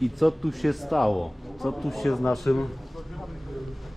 I co tu się stało? Co tu się z naszym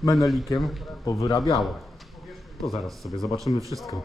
menelikiem powyrabiało? To zaraz sobie zobaczymy wszystko.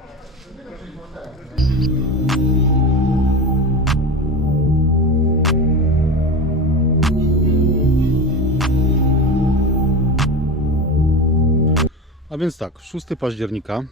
A więc tak, 6 października,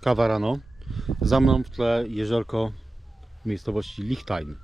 kawa rano, za mną w tle jeziorko w miejscowości Lichtajn.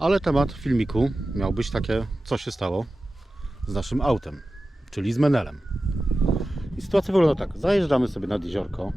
Ale temat filmiku miał być takie, co się stało z naszym autem, czyli z Menelem. I sytuacja wygląda tak, zajeżdżamy sobie nad jeziorko,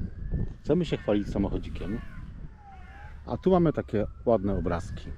chcemy się chwalić samochodzikiem, a tu mamy takie ładne obrazki.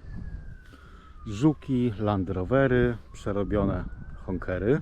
Żuki, Land Rovery, przerobione Honkery.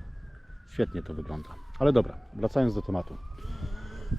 Świetnie to wygląda. Ale dobra, wracając do tematu.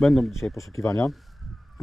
Będą dzisiaj poszukiwania.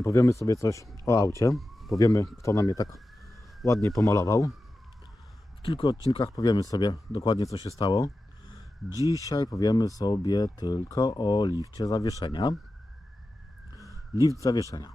Powiemy sobie coś o aucie. Powiemy, kto nam je tak ładnie pomalował. W kilku odcinkach powiemy sobie dokładnie, co się stało. Dzisiaj powiemy sobie tylko o lifcie zawieszenia. Lift zawieszenia.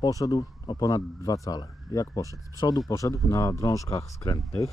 Poszedł o ponad dwa cale. Jak poszedł? Z przodu poszedł na drążkach skrętnych.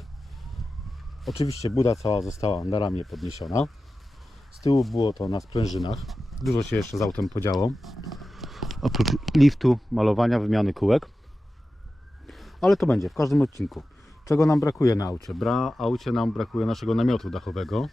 Oczywiście buda cała została na ramię podniesiona. Z tyłu było to na sprężynach. Dużo się jeszcze z autem podziało. Oprócz liftu, malowania, wymiany kółek. Ale to będzie w każdym odcinku. Czego nam brakuje na aucie? Bra aucie nam brakuje naszego namiotu dachowego.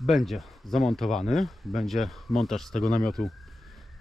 Będzie zamontowany. Będzie montaż z tego namiotu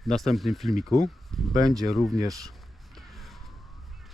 w następnym filmiku. Będzie również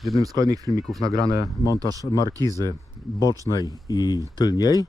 w jednym z kolejnych filmików nagrane montaż markizy bocznej i tylniej.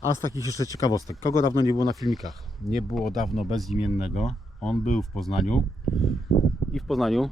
A z takich jeszcze ciekawostek, kogo dawno nie było na filmikach? Nie było dawno bezimiennego. On był w Poznaniu i w Poznaniu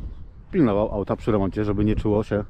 pilnował auta przy remoncie, żeby nie czuło się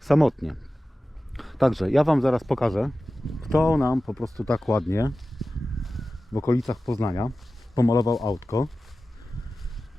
samotnie. Także ja Wam zaraz pokażę, kto nam po prostu tak ładnie w okolicach Poznania pomalował autko.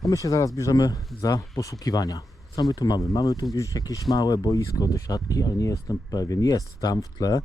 A my się zaraz bierzemy za poszukiwania. Co my tu mamy? Mamy tu gdzieś jakieś małe boisko do siatki, ale nie jestem pewien. Jest tam w tle.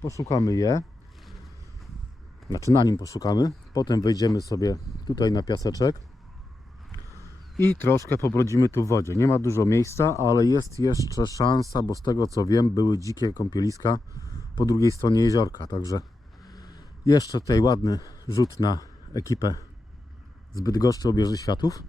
Poszukamy je. Znaczy na nim poszukamy. Potem wejdziemy sobie tutaj na piaseczek. I troszkę pobrodzimy tu w wodzie. Nie ma dużo miejsca, ale jest jeszcze szansa, bo z tego co wiem, były dzikie kąpieliska po drugiej stronie jeziorka. Także jeszcze tutaj ładny rzut na ekipę z Bydgoszczy obieży światów.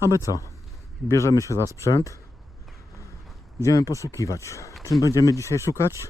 A my co? Bierzemy się za sprzęt. Idziemy poszukiwać. Czym będziemy dzisiaj szukać?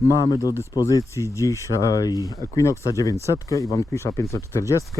Mamy do dyspozycji dzisiaj Equinoxa 900 i Vanquisha 540,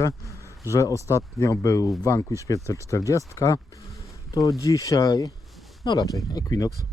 że ostatnio był Vanquish 540, to dzisiaj, no raczej Equinox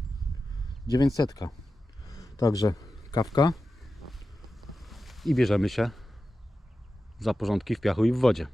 900. Także kawka i bierzemy się za porządki w piachu i w wodzie.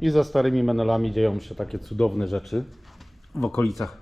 I za starymi menelami dzieją się takie cudowne rzeczy w okolicach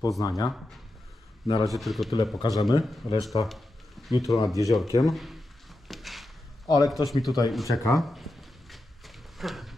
Poznania. Na razie tylko tyle pokażemy. Reszta jutro nad jeziorkiem. Ale ktoś mi tutaj ucieka.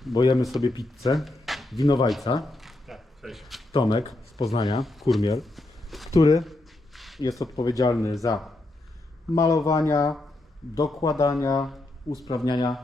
Bo jemy sobie pizzę. Winowajca. Tak, cześć. Tomek z Poznania, kurmiel, który jest odpowiedzialny za malowania, dokładania, usprawniania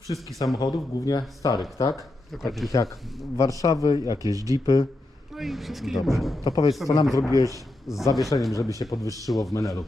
wszystkich samochodów, głównie starych, tak? Dokładnie. Takich jak Warszawy, jakieś Jeepy. No i wszystkie Dobrze. inne. To powiedz, co nam zrobiłeś z zawieszeniem, żeby się podwyższyło w menelu.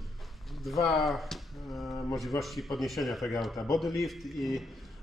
Dwa e, możliwości podniesienia tego auta. Body lift i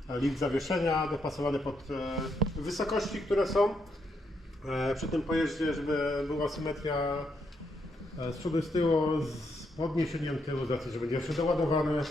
lift zawieszenia dopasowany pod e, wysokości, które są e, przy tym pojeździe, żeby była symetria e, z przodu i z tyłu, z podniesieniem tyłu, z racji, że będzie jeszcze doładowany.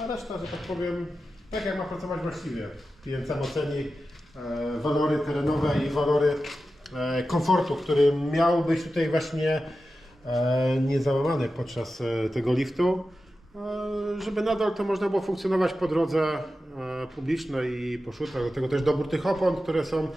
A reszta, że tak powiem, tak jak ma pracować właściwie. Klient sam oceni walory terenowe i walory komfortu, który miał być tutaj właśnie niezałamany podczas tego liftu, żeby nadal to można było funkcjonować po drodze e, publicznej i po. Do tego też dobór tych opon, które są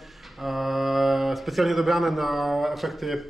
e, specjalnie dobrane na efekty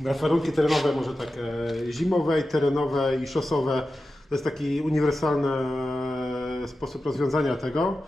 warunki terenowe, może tak e, zimowe, terenowe i szosowe. To jest taki uniwersalny e, sposób rozwiązania tego.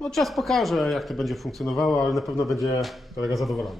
No, czas pokaże, jak to będzie funkcjonowało, ale na pewno będzie kolega zadowolony.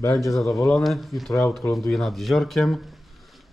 Będzie zadowolony. Jutro autko ląduje nad jeziorkiem.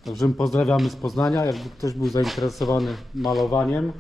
Także pozdrawiamy z Poznania. Jakby ktoś był zainteresowany malowaniem,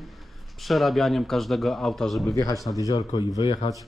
przerabianiem każdego auta, żeby wjechać nad jeziorko i wyjechać,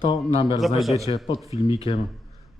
to namiar Zapraszamy. znajdziecie pod filmikiem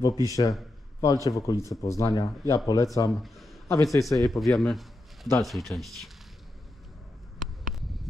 w opisie walcie w okolicy Poznania. Ja polecam, a więcej sobie powiemy w dalszej części.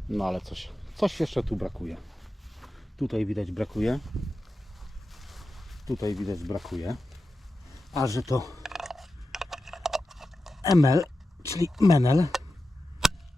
No ale coś, coś jeszcze tu brakuje. Tutaj widać brakuje. Tutaj widać brakuje. A że to ML, czyli Menel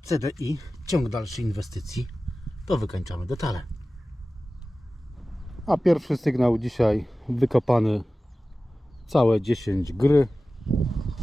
CDI, ciąg dalszy inwestycji, to wykańczamy detale. A pierwszy sygnał dzisiaj wykopany całe 10 gry,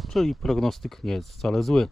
czyli prognostyk nie jest wcale zły.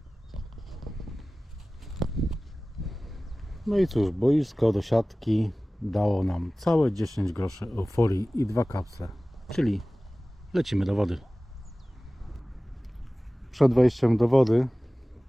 No i cóż, boisko do siatki dało nam całe 10 groszy euforii i dwa kapsle, czyli lecimy do wody. Przed wejściem do wody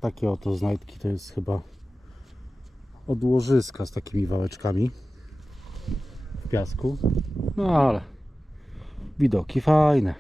takie oto znajdki to jest chyba odłożyska z takimi wałeczkami w piasku. No ale widoki fajne.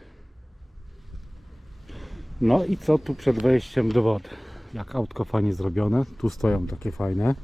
No i co tu przed wejściem do wody? Jak autko fajnie zrobione, tu stoją takie fajne,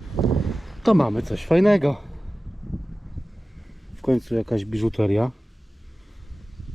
to mamy coś fajnego. W końcu jakaś biżuteria.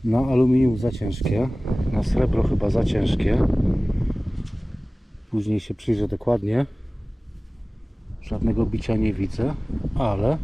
Na aluminium za ciężkie, na srebro chyba za ciężkie. Później się przyjrzę dokładnie. Żadnego bicia nie widzę, ale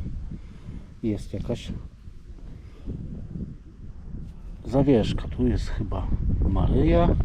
jest jakaś zawieszka. Tu jest chyba Maryja,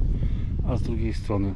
a z drugiej strony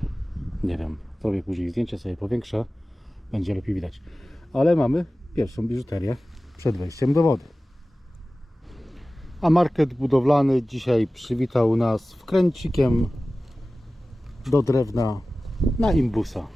nie wiem. Zrobię później zdjęcie, sobie powiększę. Będzie lepiej widać. Ale mamy pierwszą biżuterię przed wejściem do wody. A market budowlany dzisiaj przywitał nas wkręcikiem do drewna na imbusa.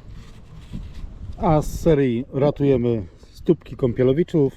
A z serii ratujemy stópki kąpielowiczów.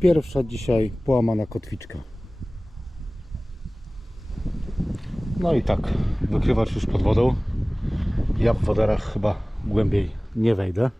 Pierwsza dzisiaj połamana kotwiczka. No i tak, wykrywacz już pod wodą. Ja w wodarach chyba głębiej nie wejdę.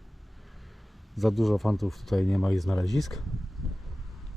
Za dużo fantów tutaj nie ma i znalezisk.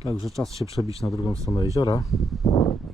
Także czas się przebić na drugą stronę jeziora.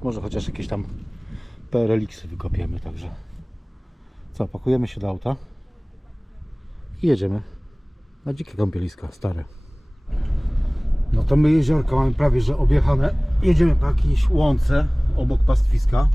Może chociaż jakieś tam PRL-iksy wykopiemy, także co, pakujemy się do auta i jedziemy na dzikie kąpieliska stare. No to my jeziorko mamy prawie że objechane. Jedziemy po jakiejś łące obok pastwiska.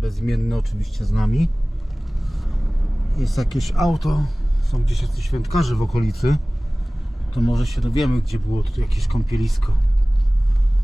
Bezimienny oczywiście z nami. Jest jakieś auto. Są gdzieś jacyś świętkarze w okolicy. To może się dowiemy, gdzie było tu jakieś kąpielisko.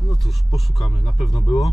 No cóż, poszukamy. Na pewno było.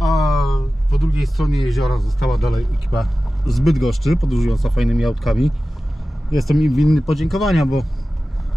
A po drugiej stronie jeziora została dalej ekipa z Bydgoszczy, podróżująca fajnymi autkami. Jestem im winny podziękowania, bo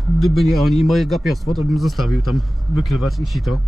gdyby nie oni i moje gapiostwo, to bym zostawił tam wykrywacz i sito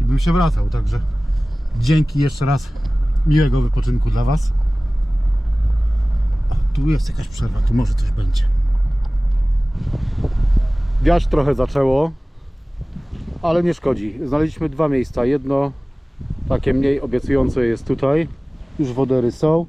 i bym się wracał. Także dzięki jeszcze raz. Miłego wypoczynku dla Was. O, tu jest jakaś przerwa, tu może coś będzie. Wiać trochę zaczęło, ale nie szkodzi. Znaleźliśmy dwa miejsca. Jedno takie mniej obiecujące jest tutaj. Już wodery są.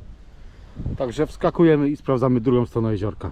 Także wskakujemy i sprawdzamy drugą stronę jeziorka.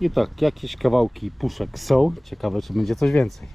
I tak, jakieś kawałki puszek są. Ciekawe, czy będzie coś więcej.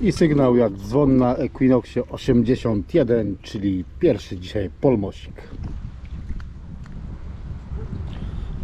I sygnał jak dzwon na Equinoxie 81, czyli pierwszy dzisiaj polmosik.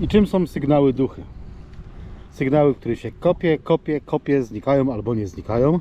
I czym są sygnały duchy? Sygnały, które się kopie, kopie, kopie, znikają albo nie znikają,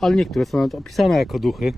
ale niektóre są nawet opisane jako duchy.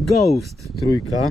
Ghost trójka,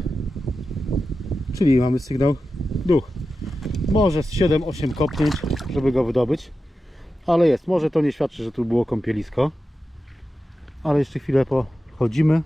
czyli mamy sygnał duch. Może z 7-8 kopnięć, żeby go wydobyć, ale jest. Może to nie świadczy, że tu było kąpielisko, ale jeszcze chwilę pochodzimy.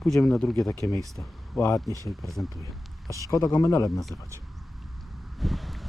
Pójdziemy na drugie takie miejsce. Ładnie się prezentuje. Aż szkoda go menelem nazywać.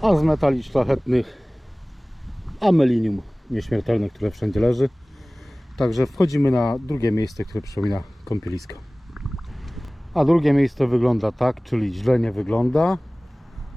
A z metali szlachetnych amelinium nieśmiertelne, które wszędzie leży. Także wchodzimy na drugie miejsce, które przypomina kąpielisko. A drugie miejsce wygląda tak, czyli źle nie wygląda.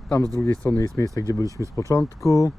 Tam z drugiej strony jest miejsce, gdzie byliśmy z początku.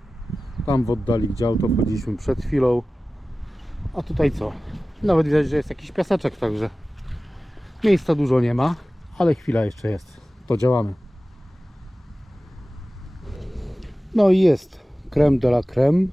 Tam w oddali, gdzie auto wchodziliśmy przed chwilą. A tutaj co? Nawet widać, że jest jakiś piaseczek, także miejsca dużo nie ma, ale chwila jeszcze jest. To działamy. No i jest creme de la creme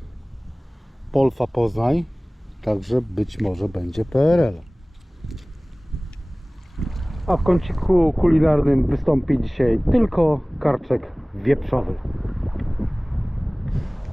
Polfa Poznań, także być może będzie PRL. A w kąciku kulinarnym wystąpi dzisiaj tylko karczek wieprzowy.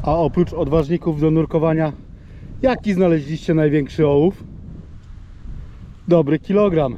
A oprócz odważników do nurkowania, jaki znaleźliście największy ołów? Dobry kilogram.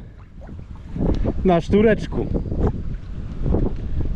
Na sztureczku.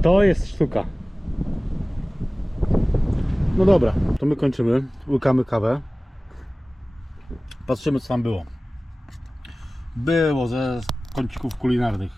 To jest sztuka. No dobra, to my kończymy. Łykamy kawę. Patrzymy co tam było. Było ze kącików kulinarnych.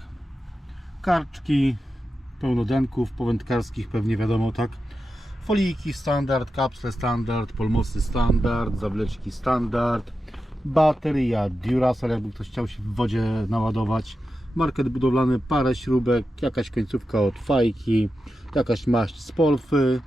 Karczki, pełno denków powędkarskich, pewnie wiadomo, tak? Foliki standard, kapsle standard, polmosy standard, zawleczki standard, bateria Duracell, jakby ktoś chciał się w wodzie naładować, market budowlany, parę śrubek, jakaś końcówka od fajki, jakaś maść z polfy,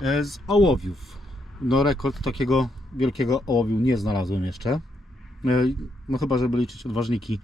z ołowiów. No rekord takiego wielkiego ołowiu nie znalazłem jeszcze. E, No chyba, żeby liczyć odważniki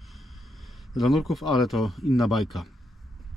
dla nurków, ale to inna bajka.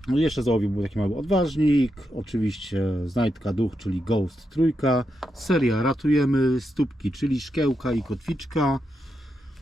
No jeszcze z ołowiu był taki mały odważnik, oczywiście znajdka duch, czyli Ghost trójka, seria Ratujemy, stópki, czyli szkiełka i kotwiczka.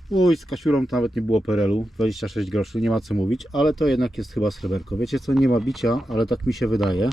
Uj, z kasiurą to nawet nie było PRL-u, 26 groszy, nie ma co mówić, ale to jednak jest chyba sreberko. Wiecie co, nie ma bicia, ale tak mi się wydaje.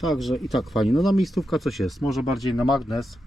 Także i tak fajnie. No na miejscówka coś jest, może bardziej na magnes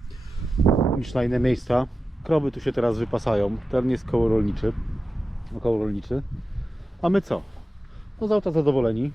niż na inne miejsca. Krowy tu się teraz wypasają, teren jest koło rolniczy, około rolniczy. A my co? No z auta zadowoleni.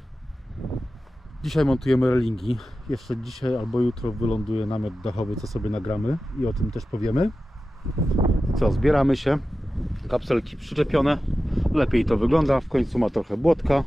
Dzisiaj montujemy relingi. Jeszcze dzisiaj albo jutro wyląduje namiot dachowy, co sobie nagramy i o tym też powiemy. Co, zbieramy się. Kapselki przyczepione. Lepiej to wygląda. W końcu ma trochę błotka.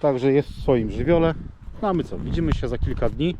Także jest w swoim żywiole. No a my co, widzimy się za kilka dni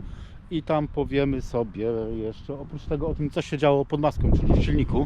i tam powiemy sobie jeszcze oprócz tego o tym, co się działo pod maską, czyli w silniku,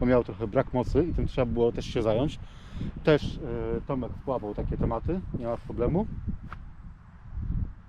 bo miał trochę brak mocy i tym trzeba było też się zająć. Też e, Tomek wpławał takie tematy, nie ma problemu.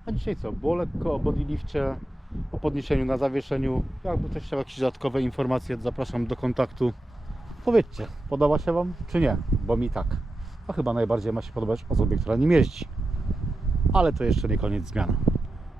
A dzisiaj co? Było lekko o bodylifcie, o podniesieniu na zawieszeniu. Jakby ktoś chciał jakieś dodatkowe informacje, zapraszam do kontaktu. Powiedzcie, podoba się Wam czy nie? Bo mi tak. A chyba najbardziej ma się podobać osobie, która nim jeździ. Ale to jeszcze nie koniec zmian.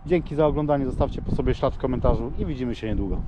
Dzięki za oglądanie, zostawcie po sobie ślad w komentarzu i widzimy się niedługo.